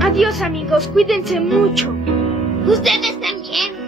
Adiós amigos, cuídense mucho. Ustedes también.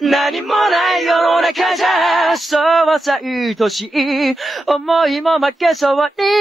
何もない世の中じゃそうは愛しい思いも負けそうに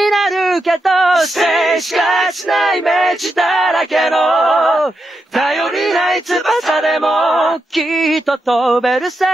なるけど静しがちなイメージだらけの頼りない翼でもきっと飛べるさ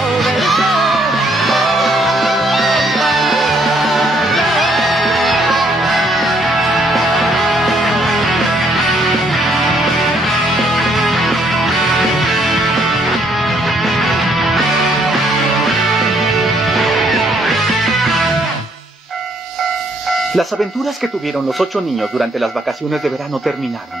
Las aventuras que tuvieron los ocho niños durante las vacaciones de verano terminaron.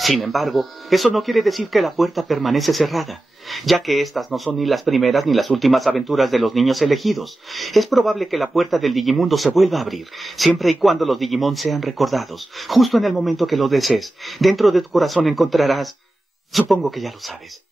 Sin embargo, eso no quiere decir que la puerta permanece cerrada, ya que estas no son ni las primeras ni las últimas aventuras de los niños elegidos. Es probable que la puerta del Digimundo se vuelva a abrir, siempre y cuando los Digimon sean recordados, justo en el momento que lo desees. Dentro de tu corazón encontrarás... Supongo que ya lo sabes.